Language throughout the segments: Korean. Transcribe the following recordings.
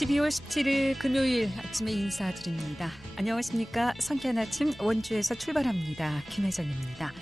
12월 17일 금요일 아침에 인사드립니다. 안녕하십니까. 성쾌한 아침 원주에서 출발합니다. 김혜정입니다.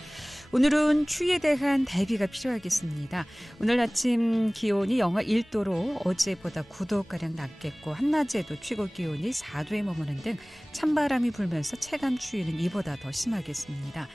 오늘은 추위에 대한 대비가 필요하겠습니다. 오늘 아침 기온이 영하 1도로 어제보다 9도가량 낮겠고 한낮에도 최고 기온이 4도에 머무는 등 찬바람이 불면서 체감 추위는 이보다 더 심하겠습니다.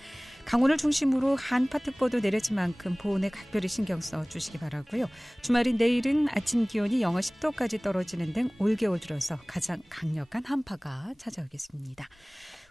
강원을 중심으로 한파특보도 내려진 만큼 보온에 각별히 신경 써 주시기 바라고요. 주말인 내일은 아침 기온이 영하 10도까지 떨어지는 등 올겨울 들어서 가장 강력한 한파가 찾아오겠습니다.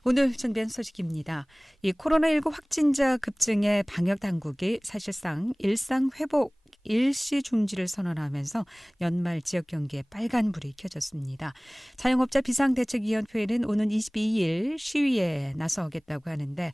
오늘 준비한 소식입니다. 이 코로나19 확진자 급증에 방역 당국이 사실상 일상 회복 일시 중지를 선언하면서 연말 지역 경기에 빨간불이 켜졌습니다. 자영업자 비상대책위원회는 오는 22일 시위에 나서겠다고 하는데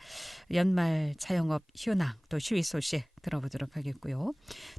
연말 자영업 현황 또 시위 소식 들어보도록 하겠고요.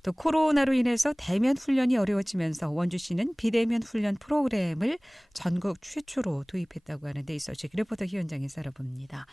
또 코로나로 인해서 대면 훈련이 어려워지면서 원주시는 비대면 훈련 프로그램을 전국 최초로 도입했다고 하는데 이 소식 리포터 현장에서 알아봅니다.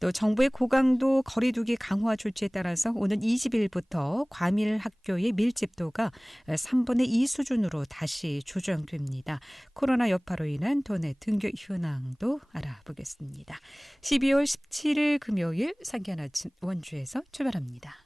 또 정부의 고강도 거리두기 강화 조치에 따라서 오는 20일부터 과밀 학교의 밀집도가 3분의 2 수준으로 다시 조정됩니다. 코로나 여파로 인한 도내 등교 현황도 알아보겠습니다. 12월 17일 금요일 상견 아침 원주에서 출발합니다.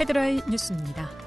헤드라인 뉴스입니다.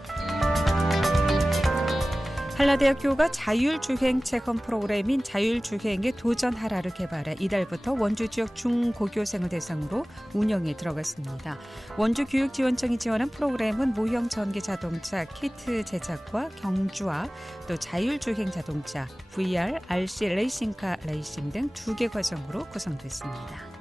한라대학교가 자율주행 체험 프로그램인 자율주행에 도전하라를 개발해 이달부터 원주 지역 중고교생을 대상으로 운영에 들어갔습니다. 원주 교육지원청이 지원한 프로그램은 모형 전기 자동차 키트 제작과 경주와 또 자율주행 자동차, VR, RC 레이싱카 레이싱 등 두 개 과정으로 구성됐습니다.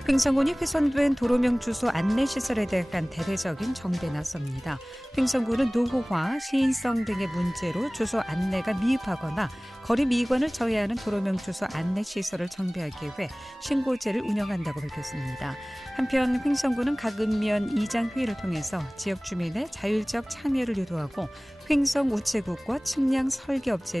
횡성군이 훼손된 도로명 주소 안내 시설에 대한 대대적인 정비에 나섭니다. 횡성군은 노후화, 시인성 등의 문제로 주소 안내가 미흡하거나 거리 미관을 저해하는 도로명 주소 안내 시설을 정비하기 위해 신고제를 운영한다고 밝혔습니다. 한편 횡성군은 각 읍면 이장 회의를 통해서 지역 주민의 자율적 참여를 유도하고 횡성 우체국과 측량 설계 업체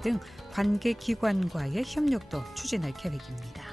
등 관계 기관과의 협력도 추진할 계획입니다.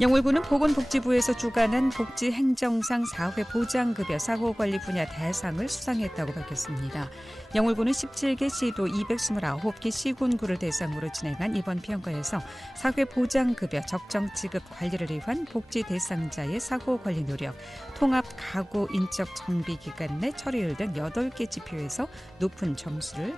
영월군은 보건복지부에서 주관한 복지행정상 4회 보장급여 사고관리 분야 대상을 수상했다고 밝혔습니다. 영월군은 17개 시도 229개 시군구를 대상으로 진행한 이번 평가에서 4회 보장급여 적정 지급 관리를 위한 복지 대상자의 사고관리 노력, 통합 가구 인적 정비 기간 내 처리율 등 8개 지표에서 높은 점수를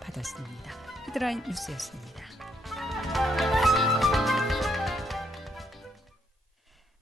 받았습니다. 헤드라인 뉴스였습니다.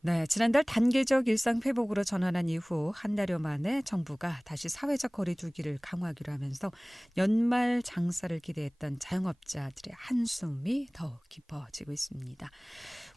네, 지난달 단계적 일상 회복으로 전환한 이후 한 달여 만에 정부가 다시 사회적 거리두기를 강화하기로 하면서 연말 장사를 기대했던 자영업자들의 한숨이 더 깊어지고 있습니다.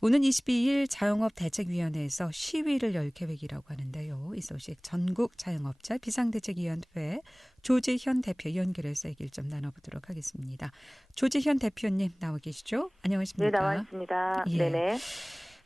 오는 22일 자영업 대책위원회에서 시위를 열 계획이라고 하는데요. 이 소식 전국 자영업자 비상대책위원회 조재현 대표 연결해서 얘기를 좀 나눠보도록 하겠습니다. 조재현 대표님 나와 계시죠? 안녕하십니까? 네, 나와 있습니다. 예. 네네.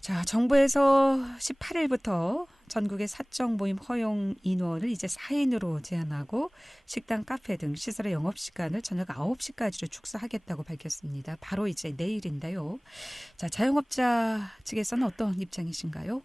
자, 정부에서 18일부터 전국의 사적 모임 허용 인원을 이제 4인으로 제한하고 식당, 카페 등 시설의 영업 시간을 저녁 9시까지로 축소하겠다고 밝혔습니다. 바로 이제 내일인데요. 자, 자영업자 측에서는 어떤 입장이신가요?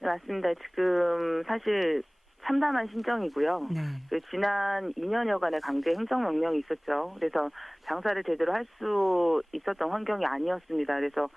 네, 맞습니다. 지금 사실 참담한 신정이고요. 네. 그 지난 2년여간의 강제 행정명령이 있었죠. 그래서 장사를 제대로 할 수 있었던 환경이 아니었습니다. 그래서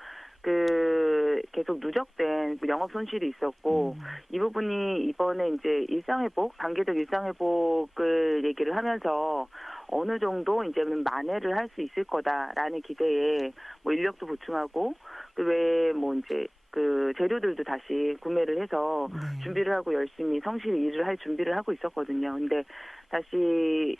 그 계속 누적된 그 영업 손실이 있었고 음. 이 부분이 이번에 이제 일상회복 단계적 일상회복을 얘기를 하면서 어느 정도 이제는 만회를 할 수 있을 거다라는 기대에 뭐 인력도 보충하고 그 외에 뭐 이제 그 재료들도 다시 구매를 해서 네. 준비를 하고 열심히 성실히 일을 할 준비를 하고 있었거든요. 근데 다시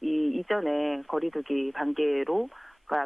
이 이전에 거리두기 단계로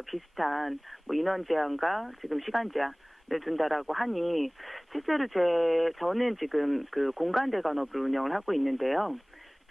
비슷한 뭐 인원 제한과 지금 시간 제한 을 준다라고 하니 실제로 제 저는 지금 그 공간 대관업을 운영을 하고 있는데요.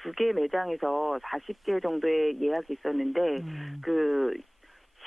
두 개 매장에서 40개 정도의 예약이 있었는데 음. 그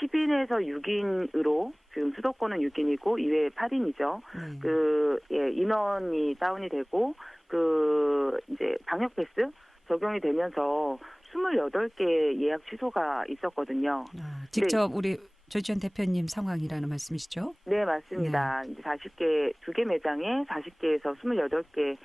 10인에서 6인으로 지금 수도권은 6인이고 이외에 8인이죠. 음. 그 예, 인원이 다운이 되고 그 이제 방역 패스 적용이 되면서 28개 예약 취소가 있었거든요. 아, 직접 우리 조지현 대표님 상황이라는 말씀이시죠? 네, 맞습니다. 네. 이제 40개, 두 개 매장에 40개에서 28개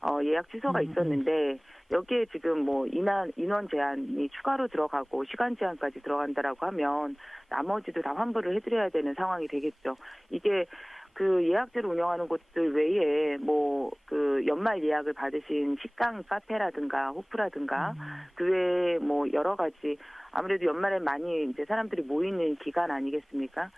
어, 예약 취소가 음, 음. 있었는데 여기에 지금 뭐 인원 인원 제한이 추가로 들어가고 시간 제한까지 들어간다라고 하면 나머지도 다 환불을 해드려야 되는 상황이 되겠죠. 이게 그 예약제를 운영하는 곳들 외에 뭐 그 연말 예약을 받으신 식당, 카페라든가 호프라든가 음. 그 외에 뭐 여러 가지 아무래도 연말에 많이 이제 사람들이 모이는 기간 아니겠습니까?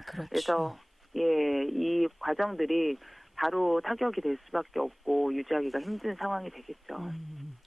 그렇죠. 그래서 예, 이 과정들이 바로 타격이 될 수밖에 없고 유지하기가 힘든 상황이 되겠죠. 음,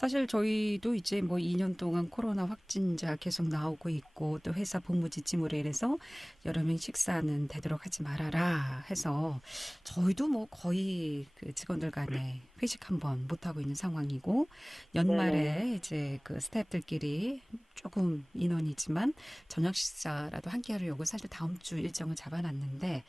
사실 저희도 이제 뭐 2년 동안 코로나 확진자 계속 나오고 있고 또 회사 복무 지침으로 인해서 여러 명 식사는 되도록 하지 말아라 해서 저희도 뭐 거의 그 직원들 간에 회식 한번 못 하고 있는 상황이고 연말에 네. 이제 그 스태프들끼리 조금 인원이지만 저녁 식사라도 함께 하려고 사실 다음 주 일정을 잡아놨는데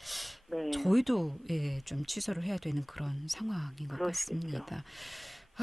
네. 저희도 예, 좀 취소를 해야 되는 그런 상황인 것 같습니다.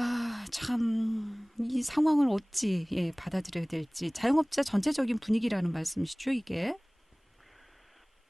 아, 참, 이 상황을 어찌, 예, 받아들여야 될지. 자영업자 전체적인 분위기라는 말씀이시죠, 이게?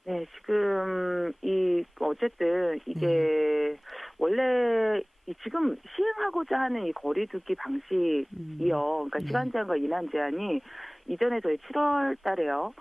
네, 지금, 이, 어쨌든, 이게, 네. 원래, 이 지금 시행하고자 하는 이 거리두기 방식이요. 음. 그러니까 네. 시간 제한과 인한 제한이 이전에 저희 7월 달에요.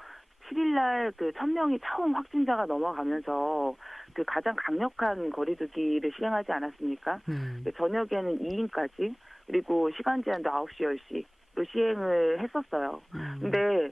7일날 그 1000명이 처음 확진자가 넘어가면서 그 가장 강력한 거리두기를 시행하지 않았습니까? 음. 저녁에는 2인까지 그리고 시간 제한도 9시, 10시로 시행을 했었어요. 음. 근데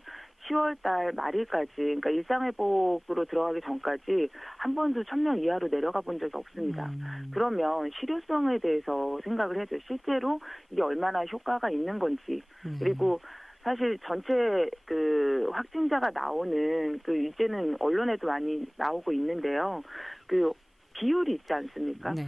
10월 달 말일까지, 그러니까 일상회복으로 들어가기 전까지 한 번도 1000명 이하로 내려가 본 적이 없습니다. 음. 그러면 실효성에 대해서 생각을 해줘. 실제로 이게 얼마나 효과가 있는 건지, 음. 그리고 사실 전체 그 확진자가 나오는 그 이제는 언론에도 많이 나오고 있는데요. 그 비율이 있지 않습니까? 네.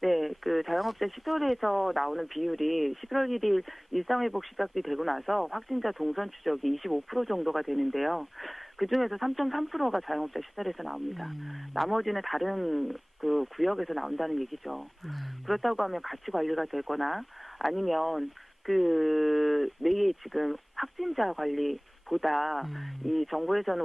네, 그 자영업자 시설에서 나오는 비율이 11월 1일 일상회복 시작이 되고 나서 확진자 동선 추적이 25% 정도가 되는데요. 그 중에서 3.3%가 자영업자 시설에서 나옵니다. 음. 나머지는 다른 그 구역에서 나온다는 얘기죠. 음. 그렇다고 하면 가치 관리가 되거나 아니면 그 매일 지금 확진자 관리보다 음. 이 정부에서는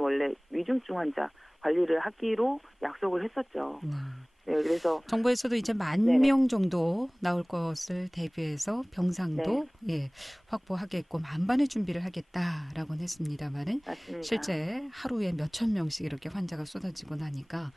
원래 위중증 환자 관리를 하기로 약속을 했었죠. 음. 네, 그래서 정부에서도 이제 만 명 정도 나올 것을 대비해서 병상도 네. 예, 확보하겠고 만반의 준비를 하겠다라고 했습니다만은 실제 하루에 몇천 명씩 이렇게 환자가 쏟아지고 나니까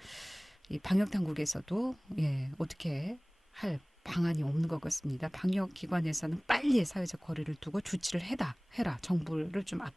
이 방역 당국에서도 예, 어떻게 할 방안이 없는 것 같습니다. 방역 기관에서는 빨리 사회적 거리를 두고 조치를 해다 해라 정부를 좀 압,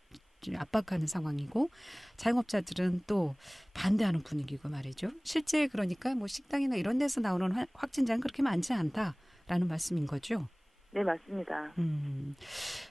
압박하는 상황이고 자영업자들은 또 반대하는 분위기고 말이죠. 실제 그러니까 뭐 식당이나 이런 데서 나오는 확진자는 그렇게 많지 않다라는 말씀인 거죠. 네, 맞습니다. 음.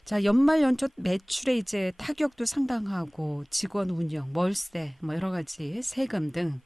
자, 연말 연초 매출에 이제 타격도 상당하고 직원 운영, 월세, 뭐 여러 가지 세금 등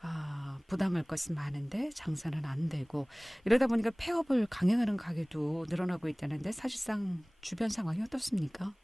아, 부담할 것은 많은데 장사는 안 되고 이러다 보니까 폐업을 강행하는 가게도 늘어나고 있다는데 사실상 주변 상황이 어떻습니까?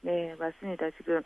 네, 맞습니다. 지금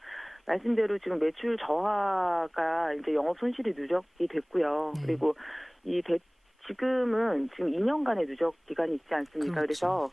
말씀대로 지금 매출 저하가 이제 영업 손실이 누적이 됐고요. 네. 그리고 이 대, 지금은 지금 2년간의 누적 기간이 있지 않습니까? 그렇죠. 그래서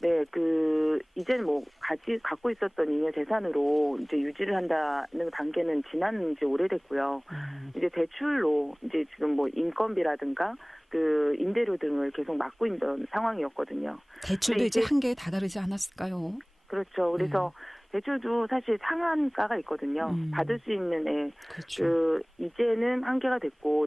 네, 그 이제는 뭐 가지 갖고 있었던 잉여 재산으로 이제 유지를 한다는 단계는 지난 지 오래됐고요. 음. 이제 대출로 이제 지금 뭐 인건비라든가 그 임대료 등을 계속 막고 있는 상황이었거든요. 대출도 이제 한계에 다다르지 않았을까요? 그렇죠. 그래서 음. 대출도 사실 상한가가 있거든요. 음. 받을 수 있는 애. 그렇죠. 그 이제는 한계가 됐고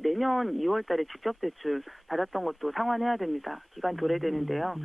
내년 2월 달에 직접 대출 받았던 것도 상환해야 됩니다. 기간 도래되는데요. 음.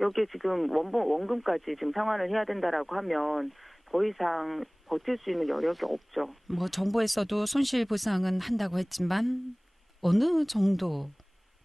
음. 여기에 지금 원본 원금까지 지금 상환을 해야 된다라고 하면 더 이상 버틸 수 있는 여력이 없죠. 뭐 정부에서도 손실 보상은 한다고 했지만 어느 정도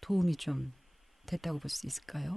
도움이 좀 됐다고 볼 수 있을까요?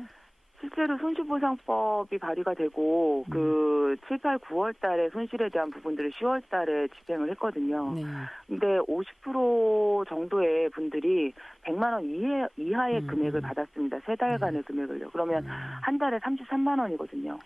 실제로 손실보상법이 발의가 되고 음. 그 7, 8, 9월 달에 손실에 대한 부분들을 10월 달에 집행을 했거든요. 네. 근데 50% 정도의 분들이 100만 원 이하, 이하의 음. 금액을 받았습니다. 세 달간의 음. 금액을요. 그러면 음. 한 달에 33만 원이거든요.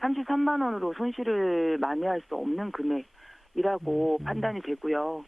33만 예. 원으로 손실을 만회할 수 없는 금액 이라고 음. 판단이 되고요.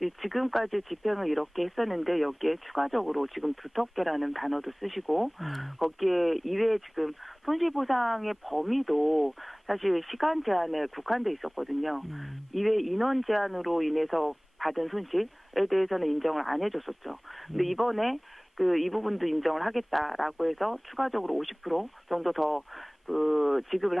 지금까지 집행을 이렇게 했었는데 여기에 추가적으로 지금 두텁게라는 단어도 쓰시고 음. 거기에 이외에 지금 손실보상의 범위도 사실 시간 제한에 국한돼 있었거든요. 음. 이외 인원 제한으로 인해서 받은 손실에 대해서는 인정을 안 해줬었죠. 근데 음. 이번에 그 이 부분도 인정을 하겠다라고 해서 추가적으로 50% 정도 더 그 지급을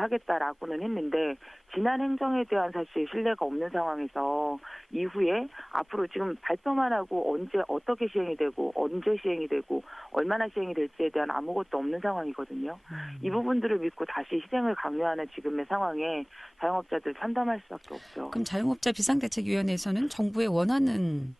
하겠다라고는 했는데 지난 행정에 대한 사실 신뢰가 없는 상황에서 이후에 앞으로 지금 발표만 하고 언제 어떻게 시행이 되고 언제 시행이 되고 얼마나 시행이 될지에 대한 아무것도 없는 상황이거든요. 음. 이 부분들을 믿고 다시 시행을 강요하는 지금의 상황에 자영업자들 판단할 수밖에 없죠. 그럼 자영업자 비상대책위원회에서는 정부의 원하는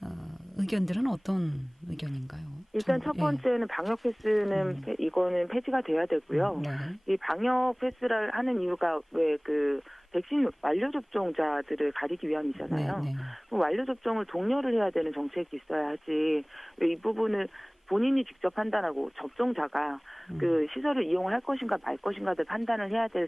어, 의견들은 어떤 의견인가요? 일단 첫 예. 번째는 방역 패스는 음. 이거는 폐지가 돼야 되고요. 음, 네. 이 방역 패스를 하는 이유가 왜 그 백신 완료 접종자들을 가리기 위함이잖아요. 네, 네. 완료 접종을 독려를 해야 되는 정책이 있어야 하지 왜 이 부분을 본인이 직접 판단하고 접종자가 음. 그 시설을 이용할 것인가 말 것인가를 판단을 해야 될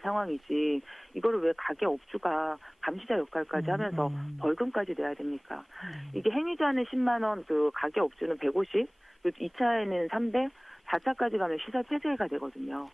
상황이지 이거를 왜 가게 업주가 감시자 역할까지 음, 하면서 음. 벌금까지 내야 됩니까? 음. 이게 행위자는 10만 원, 그 가게 업주는 150, 그 2차에는 300, 4차까지 가면 시설 폐쇄가 되거든요.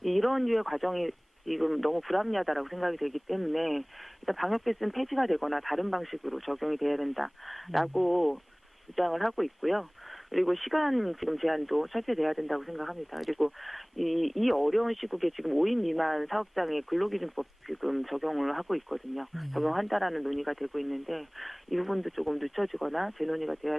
이런 류의 과정이 지금 너무 불합리하다라고 생각이 되기 때문에 일단 방역 패스는 폐지가 되거나 다른 방식으로 적용이 돼야 된다라고 음. 주장을 하고 있고요. 그리고 시간 지금 제한도 철저돼야 된다고 생각합니다. 그리고 이, 이 어려운 시국에 지금 5인 미만 사업장에 근로기준법 지금 적용을 하고 있거든요. 네. 적용한다라는 논의가 되고 있는데 이 부분도 조금 늦춰지거나 재논의가 돼야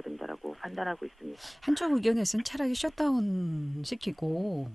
된다라고 판단하고 있습니다. 한쪽 의견에서는 차라리 셧다운 시키고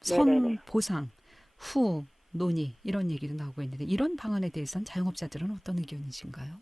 선 네네네. 보상 후 논의 이런 얘기도 나오고 있는데 이런 방안에 대해서는 자영업자들은 어떤 의견이신가요?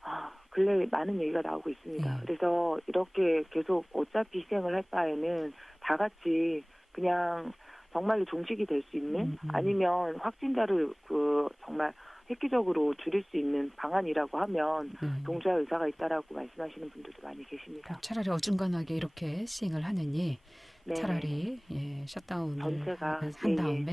아, 근래 많은 얘기가 나오고 있습니다. 네. 그래서 이렇게 계속 어차피 희생을 할 바에는 다 같이 그냥 정말로 종식이 될 수 있는 음, 음. 아니면 확진자를 그 정말 획기적으로 줄일 수 있는 방안이라고 하면 음. 동조할 의사가 있다라고 말씀하시는 분들도 많이 계십니다. 차라리 어중간하게 이렇게 시행을 하느니 네 차라리 예, 샷다운을 전체가, 한 예, 예. 다음에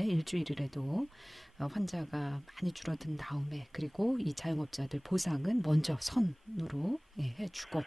예. 일주일이라도 어, 환자가 많이 줄어든 다음에 그리고 이 자영업자들 보상은 먼저 선으로 예, 해주고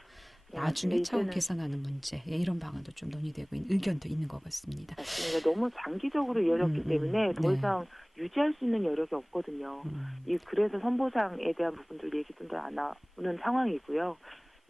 네, 나중에 차후 계산하는 문제 예, 이런 방안도 좀 논의되고 있는 의견도 있는 것 같습니다. 맞습니다. 너무 장기적으로 이어졌기 음, 음, 때문에 더 네. 이상 유지할 수 있는 여력이 없거든요. 음. 이 그래서 선보상에 대한 부분들 얘기도 안 나오는 상황이고요.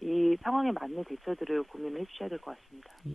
이 상황에 맞는 대처들을 고민을 해주셔야 될 것 같습니다. 예.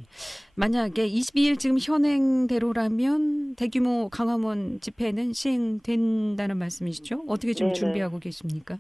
만약에 22일 지금 현행대로라면 대규모 강화문 집회는 시행된다는 말씀이시죠? 어떻게 좀 네네. 준비하고 계십니까?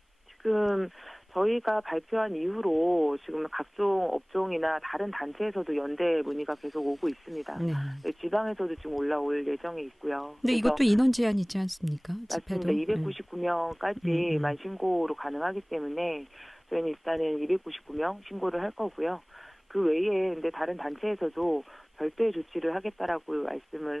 지금 저희가 발표한 이후로 지금 각종 업종이나 다른 단체에서도 연대 문의가 계속 오고 있습니다. 네. 네 지방에서도 지금 올라올 예정에 있고요. 근데 이것도 인원 제한 있지 않습니까? 집회도? 맞습니다. 299명까지만 음, 음. 신고로 가능하기 때문에 저희는 일단은 299명 신고를 할 거고요. 그 외에 근데 다른 단체에서도 별도의 조치를 하겠다라고 말씀을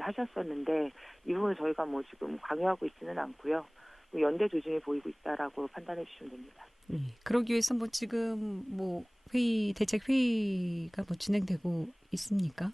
하셨었는데 이 부분을 저희가 뭐 지금 강요하고 있지는 않고요. 뭐 연대 조짐이 보이고 있다라고 판단해 주시면 됩니다. 네, 그러기 위해서 뭐 지금 뭐 회의 대책 회의가 뭐 진행되고 있습니까?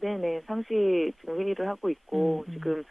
네네 상시 지금 회의를 하고 있고 음, 음. 지금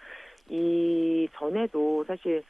이 전에도 사실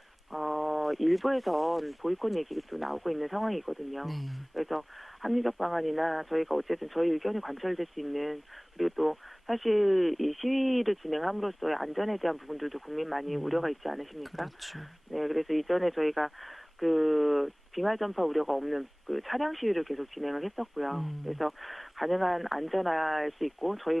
어, 일부에선 보이콧 얘기도 나오고 있는 상황이거든요. 네. 그래서 합리적 방안이나 저희가 어쨌든 저희 의견이 관철될 수 있는 그리고 또 사실 이 시위를 진행함으로써의 안전에 대한 부분들도 국민 많이 음. 우려가 있지 않으십니까? 그렇죠. 네, 그래서 이전에 저희가 그 빙하 전파 우려가 없는 그 차량 시위를 계속 진행을 했었고요. 음. 그래서 가능한 안전할 수 있고 저희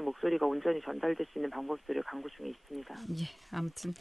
목소리가 온전히 전달될 수 있는 방법들을 강구 중에 있습니다. 예, 아무튼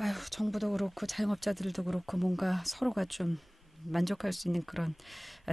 아유, 정부도 그렇고 자영업자들도 그렇고 뭔가 서로가 좀 만족할 수 있는 그런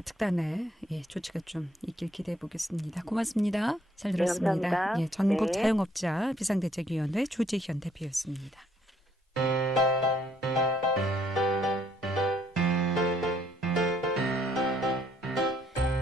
특단의 예, 조치가 좀 있길 기대해 보겠습니다. 고맙습니다. 잘 네, 들었습니다. 네, 예, 전국 네. 자영업자 비상대책위원회 조재현 대표였습니다.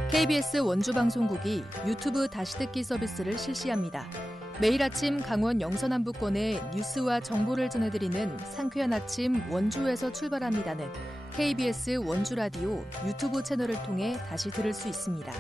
KBS 원주 방송국이 유튜브 다시 듣기 서비스를 실시합니다. 매일 아침 강원 영서남부권의 뉴스와 정보를 전해드리는 상쾌한 아침 원주에서 출발합니다는 KBS 원주 라디오 유튜브 채널을 통해 다시 들을 수 있습니다.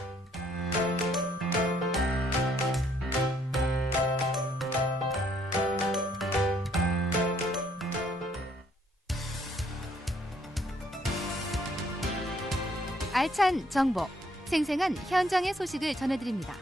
알찬 정보, 생생한 현장의 소식을 전해드립니다.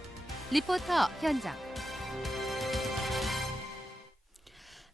리포터 현장.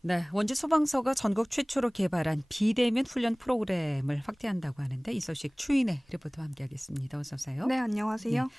네, 원주 소방서가 전국 최초로 개발한 비대면 훈련 프로그램을 확대한다고 하는데 이 소식 추인의 리포터와 함께하겠습니다. 어서 오세요. 네, 안녕하세요. 네.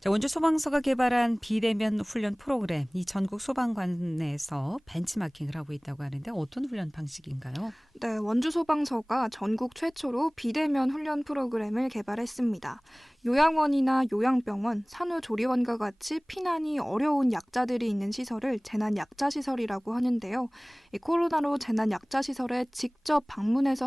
자, 원주 소방서가 개발한 비대면 훈련 프로그램 이 전국 소방관에서 벤치마킹을 하고 있다고 하는데 어떤 훈련 방식인가요? 네, 원주 소방서가 전국 최초로 비대면 훈련 프로그램을 개발했습니다. 요양원이나 요양병원, 산후조리원과 같이 피난이 어려운 약자들이 있는 시설을 재난약자시설이라고 하는데요. 이 코로나로 재난약자시설에 직접 방문해서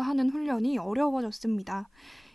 하는 훈련이 어려워졌습니다.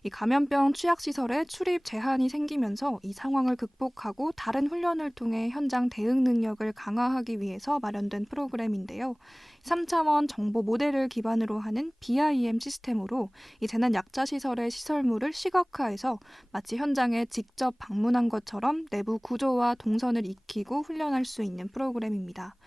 이 감염병 취약시설에 출입 제한이 생기면서 이 상황을 극복하고 다른 훈련을 통해 현장 대응 능력을 강화하기 위해서 마련된 프로그램인데요. 3차원 정보 모델을 기반으로 하는 BIM 시스템으로 이 재난 약자 시설의 시설물을 시각화해서 마치 현장에 직접 방문한 것처럼 내부 구조와 동선을 익히고 훈련할 수 있는 프로그램입니다.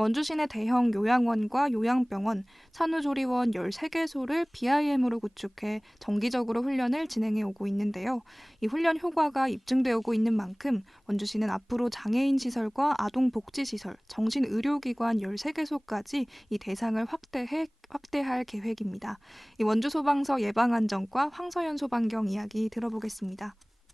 원주시 내 대형 요양원과 요양병원, 산후조리원 13개소를 BIM으로 구축해 정기적으로 훈련을 진행해 오고 있는데요. 이 훈련 효과가 입증되어 오고 있는 만큼 원주시는 앞으로 장애인 시설과 아동 복지 시설, 정신 의료기관 13개소까지 이 대상을 확대해 확대할 계획입니다. 이 원주 소방서 예방안전과 황서연 소방경 이야기 들어보겠습니다.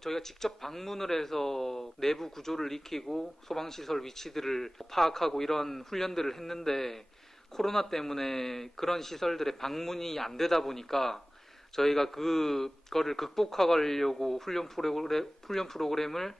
어, 저희가 직접 방문을 해서 내부 구조를 익히고 소방시설 위치들을 파악하고 이런 훈련들을 했는데 코로나 때문에 그런 시설들의 방문이 안 되다 보니까 저희가 그거를 극복하려고 훈련 프로그램, 훈련 프로그램을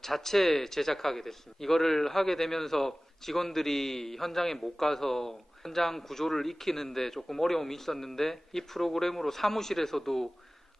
자체 제작하게 됐습니다. 이거를 하게 되면서 직원들이 현장에 못 가서 현장 구조를 익히는데 조금 어려움이 있었는데 이 프로그램으로 사무실에서도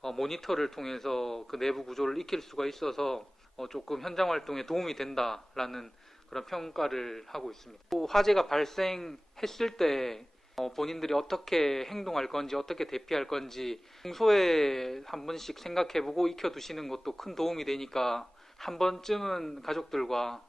어, 모니터를 통해서 그 내부 구조를 익힐 수가 있어서 어, 조금 현장 활동에 도움이 된다라는 그런 평가를 하고 있습니다. 또 화재가 발생했을 때 어, 본인들이 어떻게 행동할 건지 어떻게 대피할 건지 평소에 한 번씩 생각해보고 익혀두시는 것도 큰 도움이 되니까 한 번쯤은 가족들과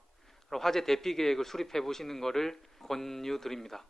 화재 대피 계획을 수립해 보시는 것을 권유드립니다.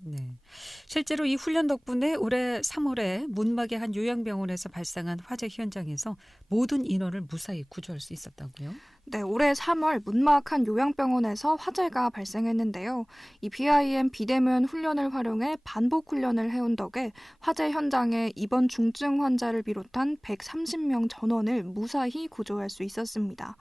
네. 실제로 이 훈련 덕분에 올해 3월에 문막의 한 요양병원에서 발생한 화재 현장에서 모든 인원을 무사히 구조할 수 있었다고요? 네, 올해 3월 문막 한 요양병원에서 화재가 발생했는데요. 이 BIM 비대면 훈련을 활용해 반복 훈련을 해온 덕에 화재 현장에 입원 중증 환자를 비롯한 130명 전원을 무사히 구조할 수 있었습니다.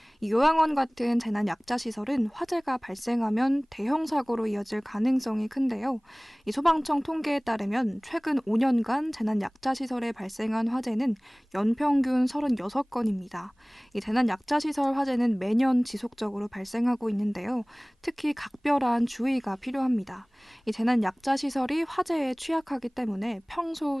요양원 같은 재난 약자 시설은 화재가 발생하면 대형 사고로 이어질 가능성이 큰데요. 이 소방청 통계에 따르면 최근 5년간 재난 약자 시설에 발생한 화재는 연평균 36건입니다. 이 재난 약자 시설 화재는 매년 지속적으로 발생하고 있는데요. 특히 각별한 주의가 필요합니다. 이 재난 약자 시설이 화재에 취약하기 때문에 평소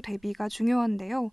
대비가 중요한데요.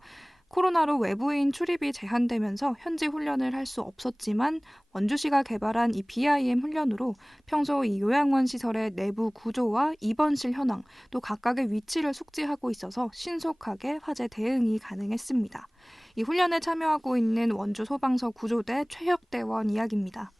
코로나로 외부인 출입이 제한되면서 현지 훈련을 할 수 없었지만 원주시가 개발한 이 BIM 훈련으로 평소 이 요양원 시설의 내부 구조와 입원실 현황 또 각각의 위치를 숙지하고 있어서 신속하게 화재 대응이 가능했습니다. 이 훈련에 참여하고 있는 원주 소방서 구조대 최혁대원 이야기입니다.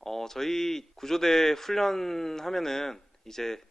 어, 저희 구조대 훈련하면은 이제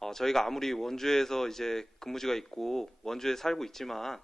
어, 저희가 아무리 원주에서 이제 근무지가 있고 원주에 살고 있지만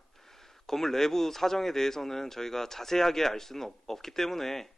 건물 내부 사정에 대해서는 저희가 자세하게 알 수는 없, 기 때문에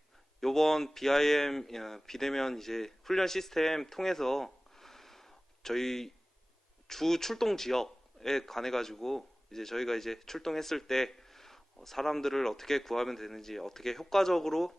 이번 BIM 어, 비대면 이제 훈련 시스템 통해서 저희 주 출동 지역에 관해 가지고 이제 저희가 이제 출동했을 때 어, 사람들을 어떻게 구하면 되는지 어떻게 효과적으로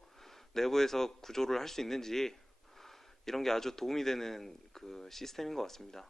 내부에서 구조를 할 수 있는지 이런 게 아주 도움이 되는 그 시스템인 것 같습니다.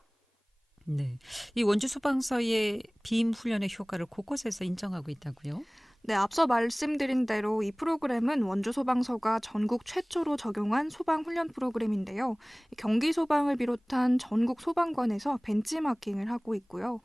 네. 이 원주 소방서의 빔 훈련의 효과를 곳곳에서 인정하고 있다고요? 네, 앞서 말씀드린 대로 이 프로그램은 원주 소방서가 전국 최초로 적용한 소방 훈련 프로그램인데요. 경기 소방을 비롯한 전국 소방관에서 벤치마킹을 하고 있고요.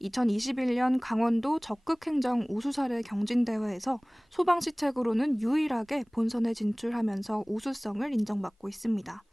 2021년 강원도 적극행정 우수사례 경진대회에서 소방시책으로는 유일하게 본선에 진출하면서 우수성을 인정받고 있습니다.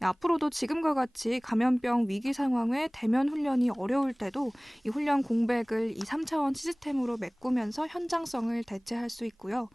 네, 앞으로도 지금과 같이 감염병 위기 상황에 대면 훈련이 어려울 때도 이 훈련 공백을 이 3차원 시스템으로 메꾸면서 현장성을 대체할 수 있고요.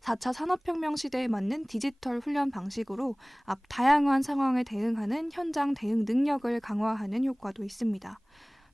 4차 산업혁명 시대에 맞는 디지털 훈련 방식으로 앞 다양한 상황에 대응하는 현장 대응 능력을 강화하는 효과도 있습니다.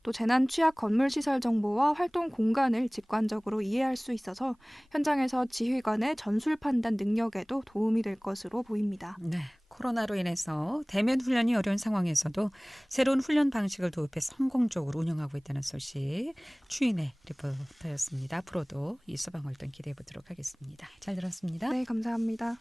또 재난 취약 건물 시설 정보와 활동 공간을 직관적으로 이해할 수 있어서 현장에서 지휘관의 전술 판단 능력에도 도움이 될 것으로 보입니다. 네. 코로나로 인해서 대면 훈련이 어려운 상황에서도 새로운 훈련 방식을 도입해 성공적으로 운영하고 있다는 소식 추인의 리포터였습니다. 앞으로도 이 소방 활동 기대해 보도록 하겠습니다. 잘 들었습니다. 네, 감사합니다.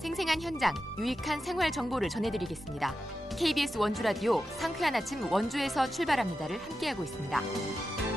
생생한 현장, 유익한 생활 정보를 전해드리겠습니다. KBS 원주 라디오 상쾌한 아침 원주에서 출발합니다를 함께하고 있습니다.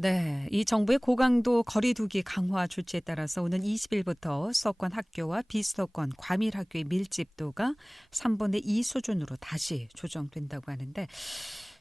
네, 이 정부의 고강도 거리두기 강화 조치에 따라서 오는 20일부터 수도권 학교와 비수도권 과밀 학교의 밀집도가 3분의 2 수준으로 다시 조정된다고 하는데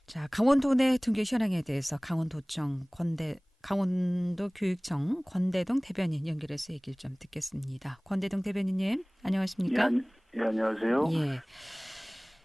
자, 강원도 내 등교 현황에 대해서 강원도청 권대 강원도 교육청 권대동 대변인 연결해서 얘기를 좀 듣겠습니다. 권대동 대변인님, 안녕하십니까? 예, 예 안녕하세요. 예.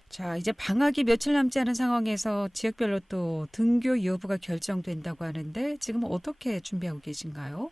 자, 이제 방학이 며칠 남지 않은 상황에서 지역별로 또 등교 여부가 결정된다고 하는데 지금 어떻게 준비하고 계신가요?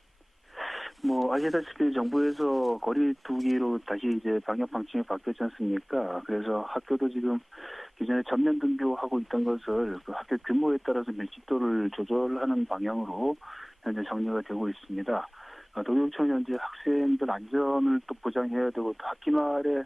뭐 아시다시피 정부에서 거리 두기로 다시 이제 방역 방침이 바뀌었지 않습니까? 그래서 학교도 지금 기존에 전면 등교하고 있던 것을 그 학교 규모에 따라서 밀집도를 조절하는 방향으로 현재 정리가 되고 있습니다. 어, 도교육청 현재 학생들 안전을 또 보장해야 되고 또 학기 말에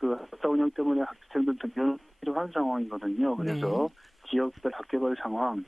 그 학사 운영 때문에 학생들 등교를 필요한 상황이거든요. 그래서 네. 지역별 학교별 상황,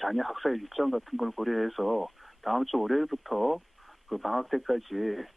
자녀 학사 일정 같은 걸 고려해서 다음 주 월요일부터 그 방학 때까지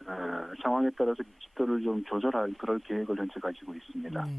어, 상황에 따라서 집도를 좀 조절할 그럴 계획을 현재 가지고 있습니다. 네.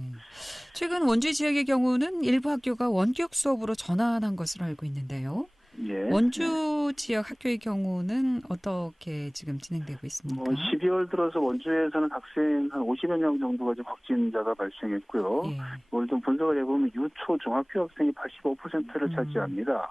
최근 원주 지역의 경우는 일부 학교가 원격 수업으로 전환한 것으로 알고 있는데요. 예. 원주 네. 지역 학교의 경우는 어떻게 지금 진행되고 있습니까? 뭐 12월 들어서 원주에서는 학생 한 50여 명 정도가 지금 확진자가 발생했고요. 예. 오늘 좀 분석을 해보면 유초 중학교 학생이 85%를 음. 차지합니다.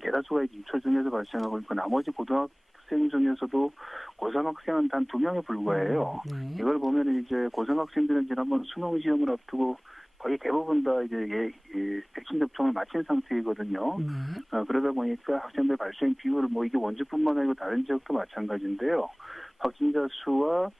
대다수가 유초 중에서 발생하고 있고 나머지 고등학교 학생 중에서도 고3 학생은 단 두 명에 불과해요. 네. 이걸 보면 이제 고등 학생들은 지난번 수능 시험을 앞두고 거의 대부분 다 이제 예, 예, 백신 접종을 마친 상태이거든요. 네. 어, 그러다 보니까 학생들 발생 비율을 뭐 이게 원주뿐만 아니고 다른 지역도 마찬가지인데요. 확진자 수와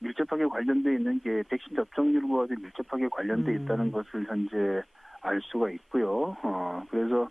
밀접하게 관련돼 있는 게 백신 접종률과 밀접하게 관련돼 음. 있다는 것을 현재 알 수가 있고요. 어, 그래서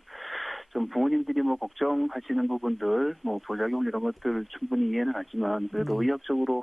좀 부모님들이 뭐 걱정하시는 부분들, 뭐 부작용 이런 것들 충분히 이해는 하지만 그래도 음. 의학적으로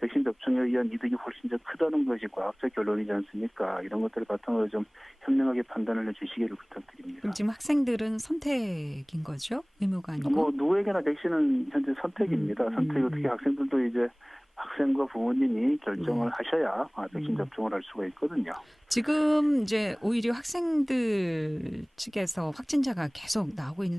백신 접종에 의한 이득이 훨씬 더 크다는 것이 과학적 결론이지 않습니까? 이런 것들을 바탕으로 좀 현명하게 판단을 해주시기를 부탁드립니다. 지금 학생들은 선택인 거죠? 의무가 아니고? 뭐 누구에게나 백신은 현재 선택입니다. 음. 선택 어떻게 음. 학생들도 이제 학생과 부모님이 결정을 음. 하셔야 백신 음. 접종을 할 수가 있거든요. 지금 이제 오히려 학생들 측에서 확진자가 계속 나오고 있는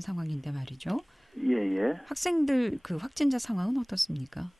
상황인데 말이죠. 예, 예. 학생들 그 확진자 상황은 어떻습니까?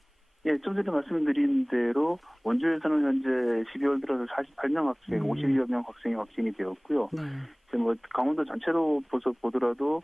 예, 좀 전에 말씀드린 대로 원주에서는 현재 12월 들어서 48명 학생, 음. 50여 명 학생이 확진이 되었고요. 네. 이제 뭐 강원도 전체로 보더라도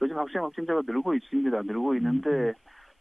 요즘 학생 확진자가 늘고 있습니다. 늘고 있는데 음.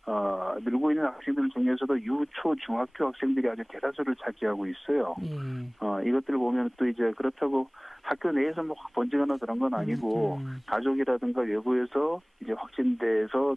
어, 늘고 있는 학생들 중에서도 유초 중학교 학생들이 아주 대다수를 차지하고 있어요. 음. 어, 이것들을 보면 또 이제 그렇다고 학교 내에서 뭐 번지거나 그런 건 아니고 음, 음. 가족이라든가 외부에서 이제 확진돼서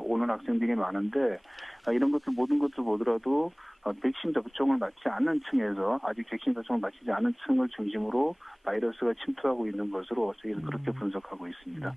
오는 학생들이 많은데 아, 이런 것들 모든 것들 보더라도 어, 백신 접종을 맞지 않는 층에서 아직 백신 접종을 마치지 않은 층을 중심으로 바이러스가 침투하고 있는 것으로 저희는 그렇게 음. 분석하고 있습니다. 네.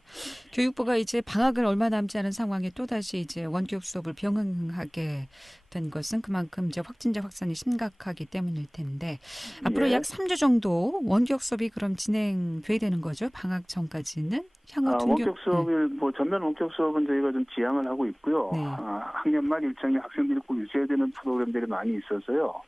교육부가 이제 방학을 얼마 남지 않은 상황에 또 다시 이제 원격 수업을 병행하게 된 것은 그만큼 이제 확진자 확산이 심각하기 때문일 텐데 앞으로 예. 약 3주 정도 원격 수업이 그럼 진행돼야 되는 거죠? 방학 전까지는? 향후 아, 원격 수업을 네. 뭐 전면 원격 수업은 저희가 좀 지향을 하고 있고요. 네. 아, 학년 말 일정에 학생들이 꼭 유지해야 되는 프로그램들이 많이 있어서요.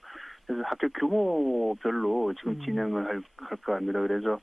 그래서 학교 규모별로 지금 음. 진행을 할, 할까 합니다. 그래서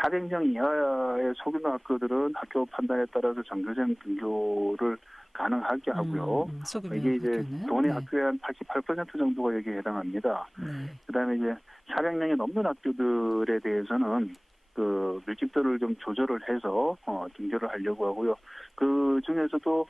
400명 이하의 소규모 학교들은 학교 판단에 따라서 정교생 등교를 가능하게 하고요. 음, 음 이게 이제 동네 네. 학교의 한 88% 정도가 여기에 해당합니다. 네. 그다음에 이제 400명이 넘는 학교들에 대해서는 그 밀집도를 좀 조절을 해서 어, 등교를 하려고 하고요. 그 중에서도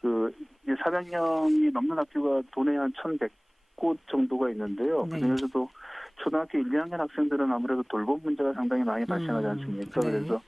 그 이제 400명이 넘는 학교가 도내 한 1,100곳 정도가 있는데요. 네. 그 중에서도 초등학교 1, 2학년 학생들은 아무래도 돌봄 문제가 상당히 많이 발생하지 음, 않습니까? 음, 네. 그래서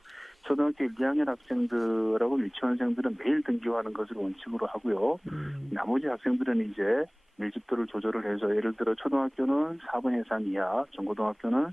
초등학교 1, 2학년 학생들하고 유치원생들은 매일 등교하는 것을 원칙으로 하고요. 음. 나머지 학생들은 이제 밀집도를 조절을 해서 예를 들어 초등학교는 4분의 3 이하, 중고등학교는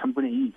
3분의 2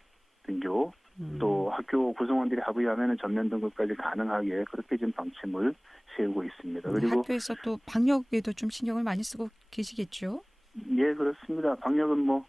등교, 음. 또 학교 구성원들이 합의하면 전면 등급까지 가능하게 그렇게 지금 방침을 세우고 있습니다. 그리고 학교에서 또 방역에도 좀 신경을 많이 쓰고 계시겠죠? 예, 그렇습니다. 방역은 뭐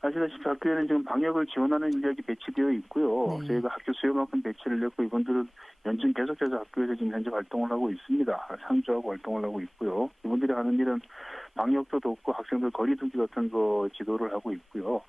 아시다시피 학교에는 지금 방역을 지원하는 인력이 배치되어 있고요. 네. 저희가 학교 수요만큼 배치를 냈고 이분들은 연중 계속해서 학교에서 지금 현재 활동을 하고 있습니다. 상주하고 활동을 하고 있고요. 이분들이 하는 일은 방역도 돕고 학생들 거리 두기 같은 거 지도를 하고 있고요.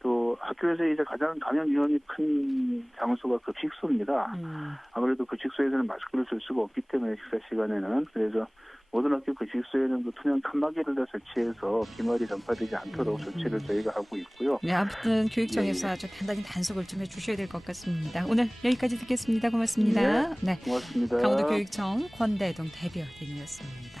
또 학교에서 이제 가장 감염 위험이 큰 장소가 급식소입니다. 음. 아무래도 급식소에서는 마스크를 쓸 수가 없기 때문에 식사 시간에는 그래서 모든 학교 급식소에는 그 투명 칸막이를 다 설치해서 비말이 전파되지 않도록 음. 조치를 저희가 하고 있고요. 네, 아무튼 교육청에서 네. 아주 단단히 단속을 좀 해주셔야 될 것 같습니다. 오늘 여기까지 듣겠습니다. 고맙습니다. 네, 네. 고맙습니다. 강원도 교육청 권대동 대변인이었습니다.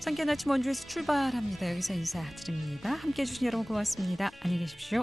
성견 아침 원주에서 출발합니다. 여기서 인사드립니다. 함께해 주신 여러분 고맙습니다. 안녕히 계십시오.